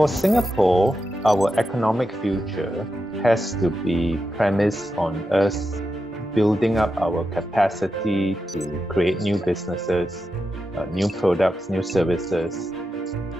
For Singapore, our economic future has to be premised on us building up our capacity to create new businesses, uh, new products, new services,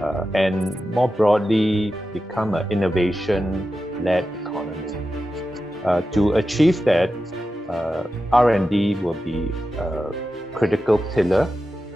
uh, and more broadly become an innovation-led economy. Uh, to achieve that, uh, R&D will be a critical pillar.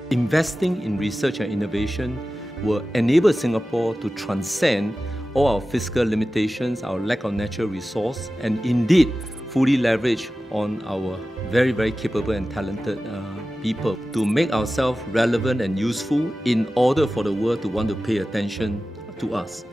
Investing in research and innovation will enable Singapore to transcend all our fiscal limitations, our lack of natural resource, and indeed fully leverage on our very, very capable and talented uh, people to make ourselves relevant and useful in order for the world to want to pay attention to us.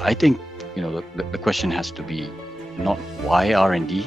I think you know the, the question has to be not why R&D,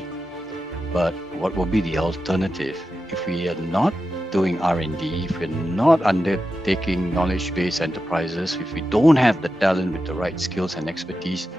but what will be the alternative if we are not doing R&D, if we're not undertaking knowledge-based enterprises, if we don't have the talent with the right skills and expertise,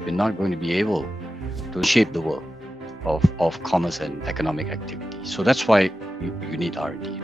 we're not going to be able to shape the world of, of commerce and economic activity. So that's why you, you need R&D.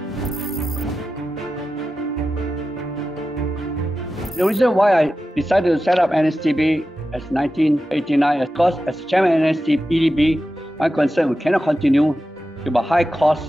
The reason why I decided to set up NSTB as 1989 is because as chairman of NSTB, I'm concerned we cannot continue to a high cost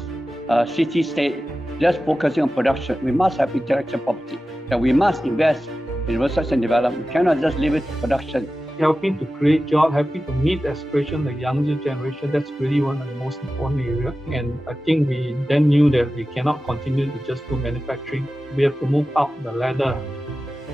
uh, city state just focusing on production. We must have intellectual property. That we must invest in research and development. We cannot just leave it to production. Helping to create jobs, helping to meet the aspiration of the younger generation, that's really one of the most important areas. And I think we then knew that we cannot continue to just do manufacturing. We have to move up the ladder.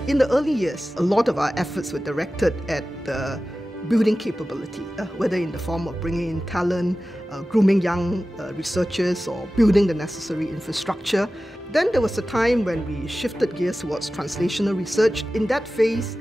In the early years, a lot of our efforts were directed at the building capability, uh, whether in the form of bringing in talent, uh, grooming young uh, researchers, or building the necessary infrastructure. Then there was a time when we shifted gears towards translational research. In that phase,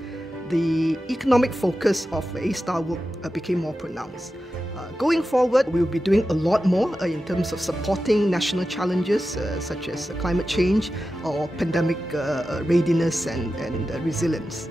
the economic focus of A-Star work uh, became more pronounced. Uh, going forward, we will be doing a lot more uh, in terms of supporting national challenges such as climate change or pandemic readiness and, and resilience.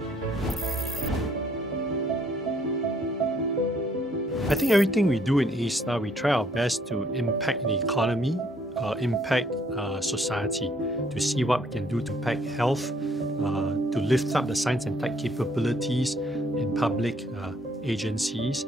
I think everything we do in A-Star, we try our best to impact the economy, uh, impact uh, society, to see what we can do to impact health, uh, to lift up the science and tech capabilities in public uh, agencies,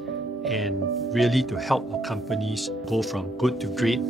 and really to help our companies go from good to great.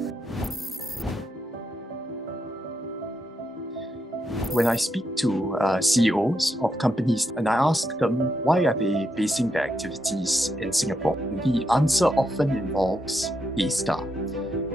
When I speak to uh, CEOs of companies and I ask them why are they basing their activities in Singapore, the answer often involves A-Star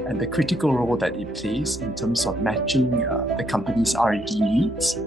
and the critical role that it plays in terms of matching uh, the company's R&D needs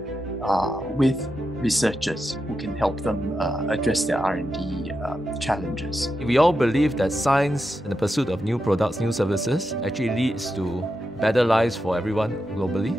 uh, with researchers who can help them uh, address their R&D um, challenges. We all believe that science and the pursuit of new products, new services actually leads to better lives for everyone globally.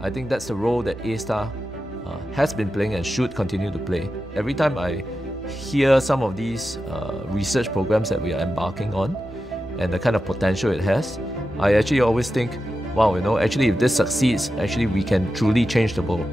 I think that's the role that A-Star uh, has been playing and should continue to play. Every time I hear some of these uh, research programs that we are embarking on and the kind of potential it has, I actually always think, wow, you know, actually if this succeeds, actually we can truly change the world.